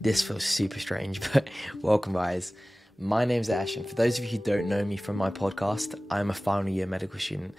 This feels super strange, but welcome, guys. My name's Esh, and for those of you who don't know me from my podcast, I'm a final year medical student.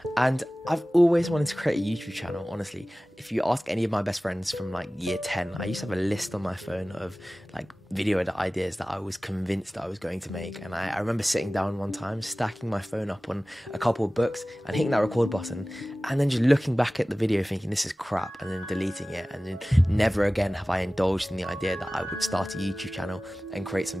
And I've always wanted to create a YouTube channel, honestly. If you ask any of my best friends from like year 10, I used to have a list on my phone of like video ideas that I was convinced I was going to make. And I, I remember sitting down one time, stacking my phone up on a couple of books and hitting that record button, and then just looking back at the video thinking, this is crap, and then deleting it. And then never again have I indulged in the idea that I would start a YouTube channel and create some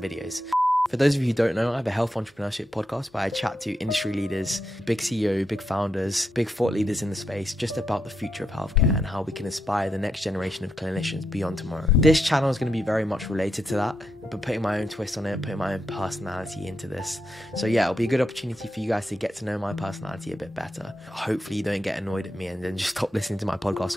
videos. For those of you who don't know, I have a health entrepreneurship podcast where I chat to industry leaders, big CEO, big founders, big thought leaders in the space just about the future of healthcare and how we can inspire the next generation of clinicians beyond tomorrow. This channel is going to be very much related to that, but putting my own twist on it, putting my own personality into this. So yeah, it'll be a good opportunity for you guys to get to know my personality a bit better. Hopefully you don't get annoyed at me and then just stop listening to my podcast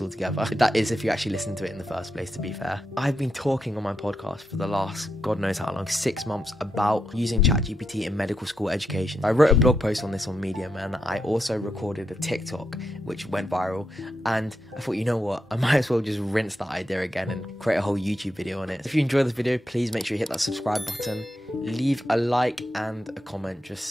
altogether. That is if you actually listen to it in the first place, to be fair. I've been talking on my podcast for the last God knows how long, six months about using ChatGPT in medical school education. I wrote a blog post on this on Medium and I also recorded a TikTok which went viral. And I thought, you know what, I might as well just rinse that idea again and create a whole YouTube video on it. If you enjoyed this video, please make sure you hit that subscribe button, leave a like and a comment just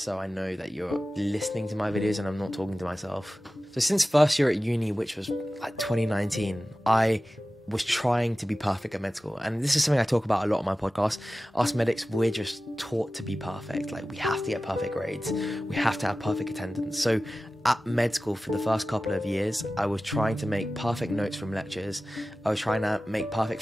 so I know that you're listening to my videos and I'm not talking to myself. So since first year at uni, which was like 2019, I was trying to be perfect at med school. And this is something I talk about a lot on my podcast. Us medics, we're just taught to be perfect. Like, we have to get perfect grades, we have to have perfect attendance. So, at med school for the first couple of years, I was trying to make perfect notes from lectures. I was trying to make perfect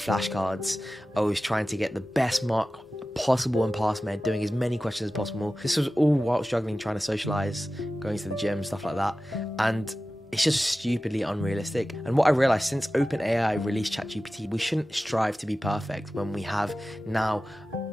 flashcards. I was trying to get the best mark possible in pass med, doing as many questions as possible. This was all while struggling, trying to socialize, going to the gym, stuff like that. And it's just stupidly unrealistic. And what I realized since OpenAI released ChatGPT, we shouldn't strive to be perfect when we have now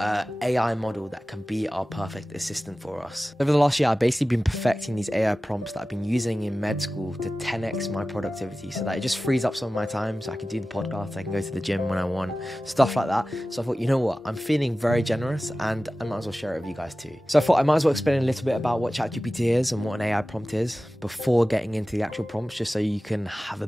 an AI model that can be our perfect assistant for us. Over the last year, I've basically been perfecting these AI prompts that I've been using in med school to 10x my productivity so that it just frees up some of my time so I can do the podcast, I can go to the gym when I want, stuff like that. So I thought, you know what, I'm feeling very generous and I might as well share it with you guys too. So I thought I might as well explain a little bit about what ChatGPT is and what an AI prompt is before getting into the actual prompts, just so you can have a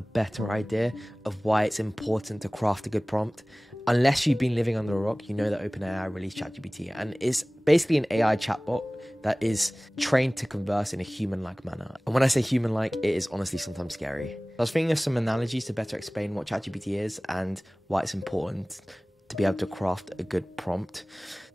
better idea of why it's important to craft a good prompt unless you've been living under a rock, you know that OpenAI released ChatGPT and it's basically an AI chatbot that is trained to converse in a human like manner. And when I say human like, it is honestly sometimes scary. I was thinking of some analogies to better explain what ChatGPT is and why it's important to be able to craft a good prompt.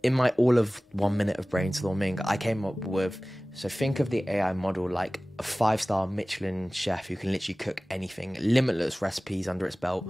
In my all of one minute of brainstorming, I came up with so think of the AI model like a five star Michelin chef who can literally cook anything, limitless recipes under its belt,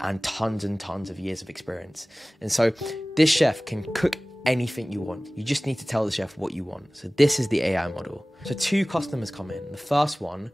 and tons and tons of years of experience. And so this chef can cook anything you want. You just need to tell the chef what you want. So this is the AI model. So two customers come in. The first one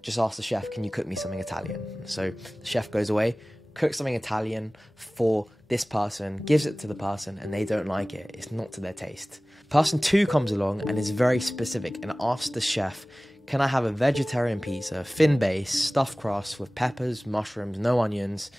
just asks the chef, Can you cook me something Italian? So the chef goes away, cooks something Italian for this person, gives it to the person, and they don't like it. It's not to their taste. Person two comes along and is very specific and asks the chef, Can I have a vegetarian pizza, thin base, stuffed crust with peppers, mushrooms, no onions?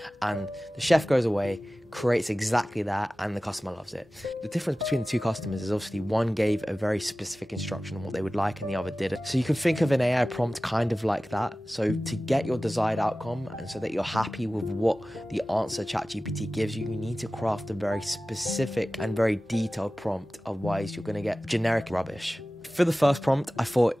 And the chef goes away, creates exactly that, and the customer loves it. The difference between the two customers is obviously one gave a very specific instruction on what they would like, and the other didn't. So you can think of an AI prompt kind of like that. So to get your desired outcome, and so that you're happy with what the answer ChatGPT gives you, you need to craft a very specific and very detailed prompt. Otherwise, you're going to get generic rubbish. For the first prompt, I thought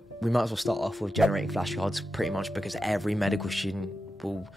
we might as well start off with generating flashcards pretty much because every medical student will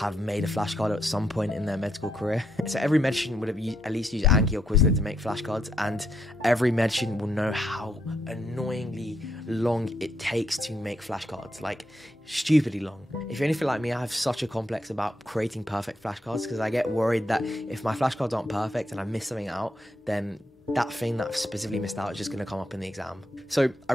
have made a flashcard at some point in their medical career. So every med student would have at least used Anki or Quizlet to make flashcards, and every med student will know how annoyingly long it takes to make flashcards. Like stupidly long. If you're anything like me, I have such a complex about creating perfect flashcards because I get worried that if my flashcards aren't perfect and I miss something out, then that thing that I've specifically missed out is just going to come up in the exam. So I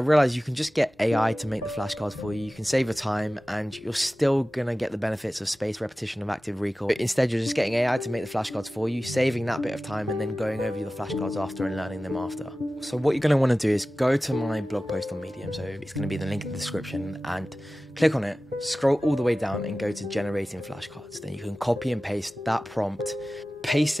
realized you can just get AI to make the flashcards for you. You can save your time and you're still going to get the benefits of spaced repetition of active recall. But instead, you're just getting AI to make the flashcards for you, saving that bit of time and then going over the flashcards after and learning them after. So what you're going to want to do is go to my blog post on Medium. So it's going to be the link in the description and click on it, scroll all the way down and go to generating flashcards. Then you can copy and paste that prompt, paste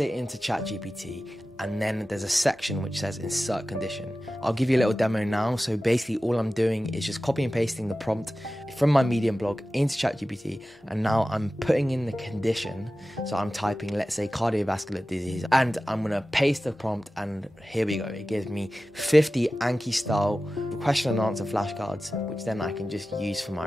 it into ChatGPT and then there's a section which says insert condition. I'll give you a little demo now. So basically, all I'm doing is just copy and pasting the prompt from my Medium blog into ChatGPT, and now I'm putting in the condition. So I'm typing, let's say, cardiovascular disease, and I'm gonna paste the prompt, and here we go. It gives me 50 Anki style question and answer flashcards, which then I can just use for my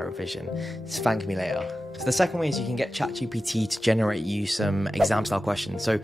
revision. Thank me later. So the second way is you can get ChatGPT to generate you some exam style questions. So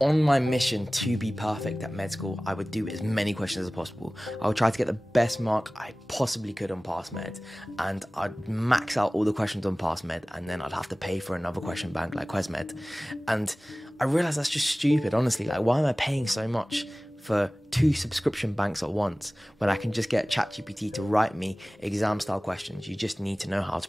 on my mission to be perfect at med school, I would do as many questions as possible. I would try to get the best mark I possibly could on Pass Med, and I'd max out all the questions on Pass Med, and then I'd have to pay for another question bank like Quesmed. And I realized that's just stupid, honestly. Like, why am I paying so much for two subscription banks at once when I can just get ChatGPT to write me exam style questions? You just need to know how to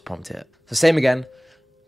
prompt it. So, same again,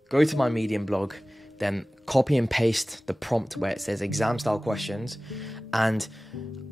go to my Medium blog then copy and paste the prompt where it says exam style questions and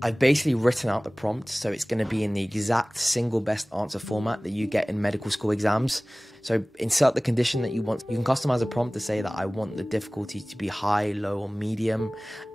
I've basically written out the prompt so it's going to be in the exact single best answer format that you get in medical school exams. So insert the condition that you want. You can customize a prompt to say that I want the difficulty to be high, low, or medium,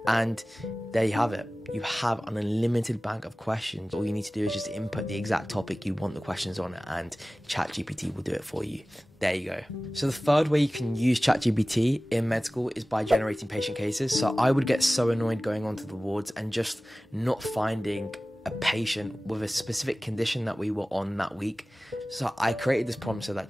and there you have it. You have an unlimited bank of questions. All you need to do is just input the exact topic you want the questions on, and ChatGPT will do it for you. There you go. So the third way you can use ChatGPT in med school is by generating patient cases. So I would get so annoyed going onto the wards and just not finding a patient with a specific condition that we were on that week. So I created this prompt so that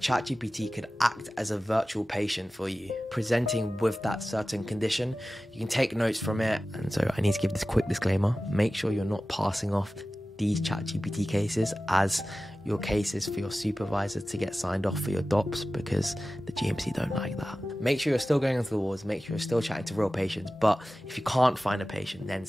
ChatGPT could act as a virtual patient for you, presenting with that certain condition. You can take notes from it. And so I need to give this quick disclaimer. Make sure you're not passing off these ChatGPT cases as your cases for your supervisor to get signed off for your DOPS because the GMC don't like that. Make sure you're still going into the wards, make sure you're still chatting to real patients, but if you can't find a patient, then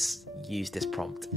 use this prompt.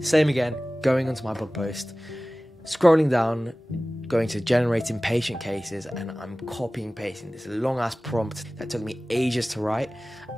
Same again, going onto my blog post, scrolling down, going to generating patient cases, and I'm copying pasting this long ass prompt that took me ages to write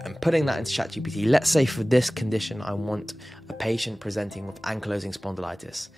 and putting that into ChatGPT. Let's say for this condition, I want a patient presenting with ankylosing spondylitis.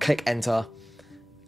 Click enter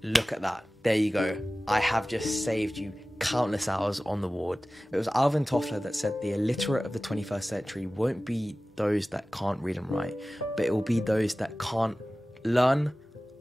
Look at that. There you go. I have just saved you countless hours on the ward. It was Alvin Toffler that said the illiterate of the 21st century won't be those that can't read and write, but it will be those that can't learn,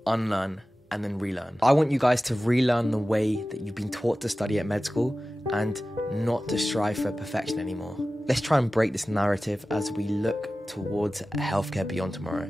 unlearn, and then relearn. I want you guys to relearn the way that you've been taught to study at med school and not to strive for perfection anymore. Let's try and break this narrative as we look towards healthcare beyond tomorrow.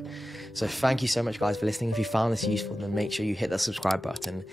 So, thank you so much, guys, for listening. If you found this useful, then make sure you hit that subscribe button,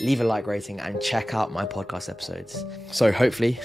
leave a like rating, and check out my podcast episodes. So, hopefully,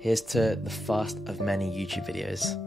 here's to the first of many YouTube videos.